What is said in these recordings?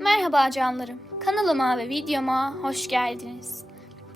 Merhaba canlarım. Kanalıma ve videoma hoş geldiniz.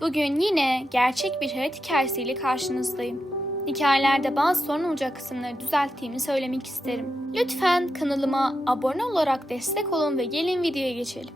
Bugün yine gerçek bir hayat hikayesiyle karşınızdayım. Hikayelerde bazı sorun olacak kısımları düzelttiğimi söylemek isterim. Lütfen kanalıma abone olarak destek olun ve gelin videoya geçelim.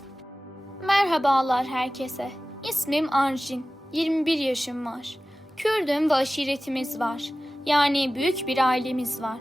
Merhabalar herkese. İsmim Arjin. 21 yaşım var. Kürdüm ve aşiretimiz var. Yani büyük bir ailemiz var.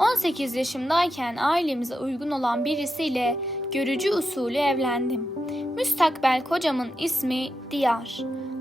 18 yaşımdayken ailemize uygun olan birisiyle görücü usulü evlendim. Müstakbel kocamın ismi Diyar.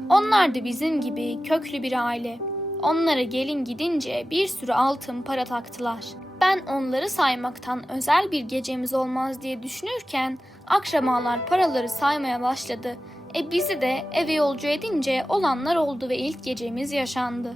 Onlar da bizim gibi köklü bir aile. Onlara gelin gidince bir sürü altın para taktılar. Ben onları saymaktan özel bir gecemiz olmaz diye düşünürken akrabalar paraları saymaya başladı. E bizi de eve yolcu edince olanlar oldu ve ilk gecemiz yaşandı.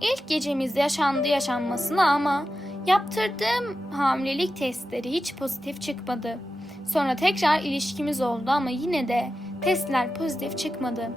İlk gecemiz yaşandı yaşanmasına ama yaptırdığım hamilelik testleri hiç pozitif çıkmadı. Sonra tekrar ilişkimiz oldu ama yine de testler pozitif çıkmadı.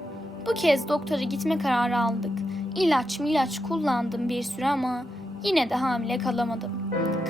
Bu kez doktora gitme kararı aldık. İlaç milaç kullandım bir süre ama yine de hamile kalamadım.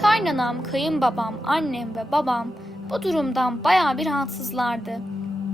Kaynanam, kayınbabam, annem ve babam bu durumdan baya bir rahatsızlardı.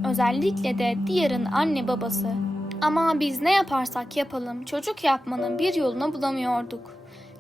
Özellikle de Diyar'ın anne babası. Ama biz ne yaparsak yapalım çocuk yapmanın bir yolunu bulamıyorduk.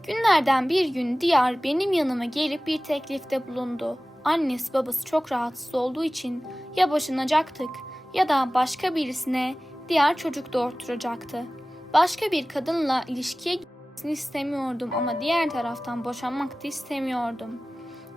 Günlerden bir gün Diyar benim yanıma gelip bir teklifte bulundu. Annesi babası çok rahatsız olduğu için ya boşanacaktık ya da başka birisine diğer çocuk doğurturacaktı. Başka bir kadınla ilişkiye girmesini istemiyordum ama diğer taraftan boşanmak da istemiyordum.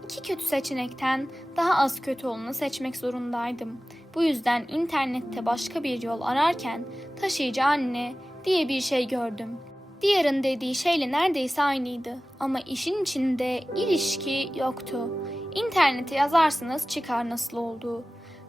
İki kötü seçenekten daha az kötü olanı seçmek zorundaydım. Bu yüzden internette başka bir yol ararken taşıyıcı anne diye bir şey gördüm. Diğerın dediği şeyle neredeyse aynıydı ama işin içinde ilişki yoktu. İnternete yazarsanız çıkar nasıl olduğu.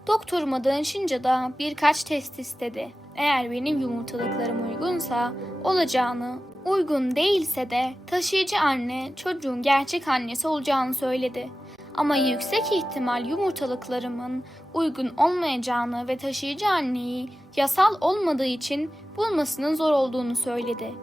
Doktoruma danışınca da birkaç test istedi. Eğer benim yumurtalıklarım uygunsa olacağını, uygun değilse de taşıyıcı anne çocuğun gerçek annesi olacağını söyledi. Ama yüksek ihtimal yumurtalıklarımın uygun olmayacağını ve taşıyıcı anneyi yasal olmadığı için bulmasının zor olduğunu söyledi.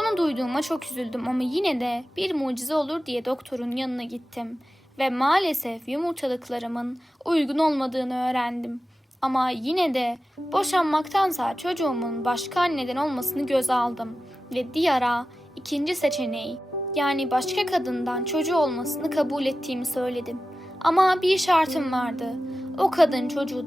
Bunu duyduğuma çok üzüldüm ama yine de bir mucize olur diye doktorun yanına gittim ve maalesef yumurtalıklarımın uygun olmadığını öğrendim. Ama yine de boşanmaktansa çocuğumun başka anneden olmasını göze aldım ve Diyar'a ikinci seçeneği yani başka kadından çocuğu olmasını kabul ettiğimi söyledim. Ama bir şartım vardı. O kadın çocuğu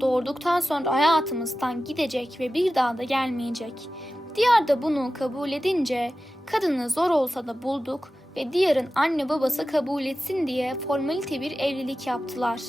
doğurduktan sonra hayatımızdan gidecek ve bir daha da gelmeyecek. Diyar da bunu kabul edince kadını zor olsa da bulduk ve Diyar'ın anne babası kabul etsin diye formalite bir evlilik yaptılar.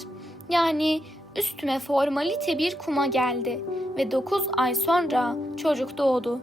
Yani üstüme formalite bir kuma geldi ve 9 ay sonra çocuk doğdu.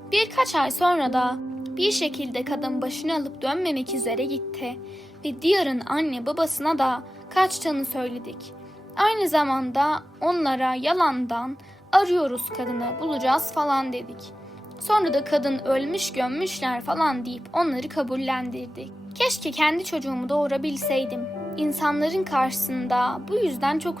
Birkaç ay sonra da bir şekilde kadın başını alıp dönmemek üzere gitti ve Diyar'ın anne babasına da kaçtığını söyledik. Aynı zamanda onlara yalandan arıyoruz kadını bulacağız falan dedik. Sonra da kadın ölmüş gömmüşler falan deyip onları kabullendirdik. Keşke kendi çocuğumu doğurabilseydim. İnsanların karşısında bu yüzden çok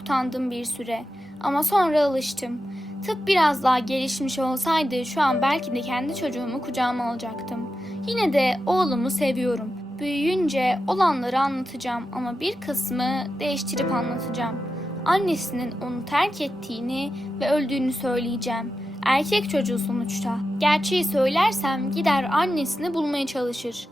utandım bir süre. Ama sonra alıştım. Tıp biraz daha gelişmiş olsaydı şu an belki de kendi çocuğumu kucağıma alacaktım. Yine de oğlumu seviyorum. Büyüyünce olanları anlatacağım ama bir kısmı değiştirip anlatacağım. Annesinin onu terk ettiğini ve öldüğünü söyleyeceğim. Erkek çocuğu sonuçta. Gerçeği söylersem gider annesini bulmaya çalışır.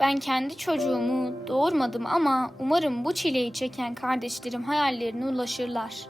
Ben kendi çocuğumu doğurmadım ama umarım bu çileyi çeken kardeşlerim hayallerine ulaşırlar.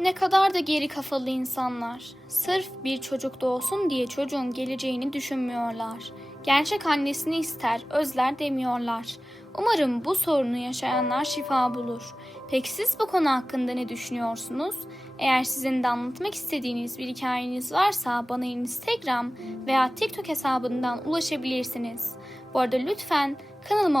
Ne kadar da geri kafalı insanlar. Sırf bir çocuk doğsun diye çocuğun geleceğini düşünmüyorlar. Gerçek annesini ister, özler demiyorlar. Umarım bu sorunu yaşayanlar şifa bulur. Peki siz bu konu hakkında ne düşünüyorsunuz? Eğer sizin de anlatmak istediğiniz bir hikayeniz varsa bana Instagram veya TikTok hesabından ulaşabilirsiniz. Bu arada lütfen kanalıma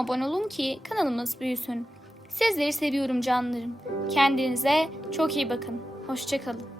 abone olun ki kanalımız büyüsün. Sizleri seviyorum canlarım. Kendinize çok iyi bakın. Hoşçakalın.